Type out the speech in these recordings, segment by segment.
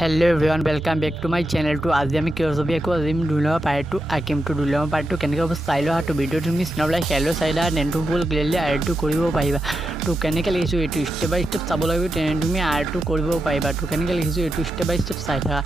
Hello' everyone welcome back to my চেনেলটো আজি আমি কিয় ছবি আকৌ আজি আমি দুই নম্বৰ পাৰ্টটো আঁকিম তো দুই নম্বৰ পাৰ্টটো কেনেকৈ চাই লোৱা তো ভিডিঅ'টো তুমি চিনাবলৈ খেলো চাই লোৱা তো ফুল ক্লিয়াৰলি আৰ্টটো কৰিব পাৰিবা তো কেনেকৈ লিখিছোঁ এইটো ষ্টেপ বাই ষ্টেপ চাব লাগিব তেনে তুমি আৰ্টটো কৰিব পাৰিবা তো কেনেকৈ লিখিছোঁ এইটো ষ্টেপ বাই ষ্টেপ চাই থাকা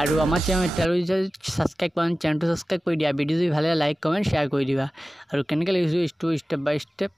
আৰু আমাৰ চেনেল এতিয়ালৈ যদি ছাবস্ক্ৰাইব কৰা চেনেলটো ছাবস্ক্ৰাইব কৰি দিয়া ভিডিঅ' যদি ভালে লাইক কমেণ্ট শ্বেয়াৰ কৰি দিবা আৰু কেনেকৈ লিখিছোঁ এইটো ষ্টেপ বাই ষ্টেপ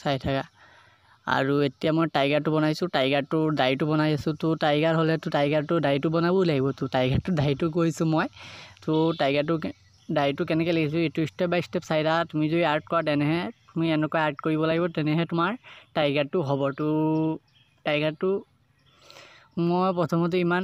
চাই থাকা আৰু এতিয়া মই টাইগাৰটো বনাইছোঁ টাইগাৰটোৰ দাড়িটো বনাই আছোঁ তো টাইগাৰ হ'লেতো টাইগাৰটো দাড়িটো বনাবই লাগিব তো টাইগাৰটো দাড়িটো কৰিছোঁ মই তো টাইগাৰটো দাড়িটো কেনেকৈ লিখিছোঁ এইটো ষ্টেপ বাই ষ্টেপ চাই থাকা তুমি যদি আৰ্ট কৰা তেনেহে তুমি এনেকুৱা আৰ্ট কৰিব লাগিব তেনেহে তোমাৰ টাইগাৰটো হ'ব তো টাইগাৰটো মই প্ৰথমতে ইমান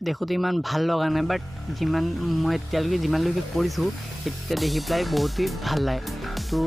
দেখোঁতে ইমান ভাল লগা নাই বাট যিমান মই এতিয়ালৈকে যিমানলৈকে কৰিছোঁ এতিয়া দেখি পেলাই বহুতেই ভাল লাগে তো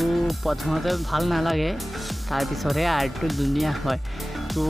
প্ৰথমতে ভাল নালাগে। তাৰপিছতহে আৰ্টটো ধুনীয়া হয়। তো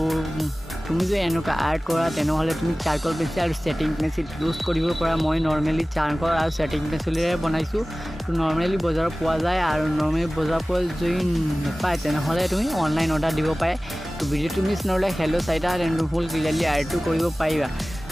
তুমি যদি এনেকুৱা আৰ্ট কৰা তেনেহ'লে তুমি চাৰ্কল পেঞ্চিল আৰু ছেটিং পেঞ্চিল ইউজ কৰিব পৰা। মই নৰ্মেলি চাৰ্কল আৰু ছেটিং পেঞ্চিলেৰে বনাইছোঁ। তো নৰ্মেলি বজাৰত পোৱা যায় আৰু নৰ্মেলি বজাৰৰ পৰা যদি নাপায় তেনেহ'লে তুমি অনলাইন অৰ্ডাৰ দিব পাৰে। তো ভিডিঅ'টো মিছ নহ'লে হেল্ল' চাৰিটা তেনে ফুল ক্লিয়াৰলি আৰ্টটো কৰিব পাৰিবা।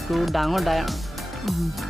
তো ডাঙৰ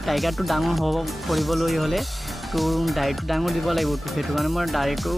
টাইগাৰটো ডাঙৰ হ'ব কৰিবলৈ হ'লে তো দাড়িটো ডাঙৰ দিব লাগিব। তো সেইটো কাৰণে মই দাড়িটো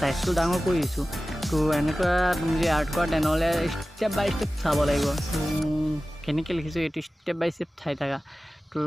চাইজটো ডাঙৰ কৰি দিছোঁ। তো এনেকুৱা তুমি যদি আৰ্ট কৰা তেনেহ'লে ষ্টেপ বাই ষ্টেপ চাব লাগিব। কেনেকৈ লিখিছোঁ এইটো ষ্টেপ বাই ষ্টেপ চাই থাকা। তো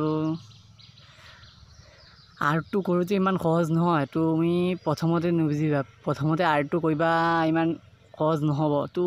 আৰ্টটো কৰোঁতে ইমান সহজ নহয়। তুমি প্ৰথমতে নুবুজিবা। প্ৰথমতে আৰ্টটো কৰিবা ইমান সহজ নহ'ব। তো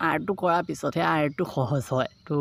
আৰ্টটো কৰাৰ পিছতহে আৰ্টটো সহজ হয়। তো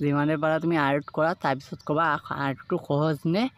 যিমানে পাৰা তুমি আৰ্ট কৰা তাৰপিছত ক'বা আৰ্টটো সহজ নে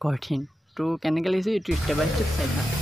কঠিন? তো কেনেকৈ লিখিছোঁ এইটো ষ্টেপ বাই ষ্টেপ চাই থাকা।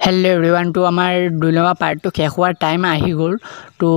হেল্ল' এভৰিৱানটো আমাৰ দুই নম্বৰ পাৰ্টটো শেষ হোৱাৰ টাইম আহি গ'ল। তো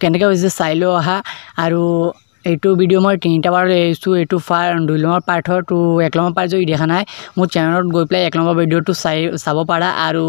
কেনেকৈ হৈছে চাই লৈ অহা আৰু এইটো ভিডিঅ' মই তিনিটা বাৰ এৰিছোঁ এইটো ফাৰ দুই নম্বৰ পাৰ্টৰ তো এক নম্বৰ পাৰ্ট যদি দেখা নাই মোৰ চেনেলত গৈ পেলাই এক নম্বৰ ভিডিঅ'টো চাই চাব পাৰা আৰু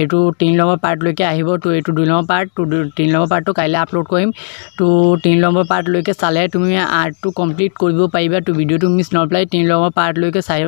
এইটো তিনি নম্বৰ পাৰ্টলৈকে আহিব তো এইটো দুই নম্বৰ পাৰ্ট তো তিনি নম্বৰ পাৰ্টটো কাইলৈ আপলোড কৰিম। তো তিনি নম্বৰ পাৰ্টলৈকে চালে তুমি আৰ্টটো কমপ্লিট কৰিব পাৰিবা তো ভিডিঅ'টো মিছ নপেলাই তিনি নম্বৰ পাৰ্টলৈকে চাই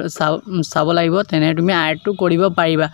চাব লাগিব তেনে তুমি আৰ্টটো কৰিব পাৰিবা।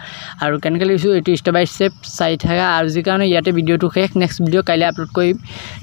আৰু কেনেকৈ লিখিছোঁ এইটো ষ্টেপ বাই ষ্টেপ চাই থাকা আৰু যি কাৰণে ইয়াতে ভিডিঅ'টো শেষ নেক্সট ভিডিঅ' কাইলৈ আপলোড কৰিম।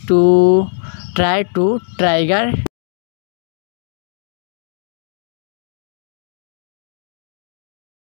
তো ট্ৰাই টু টাইগাৰ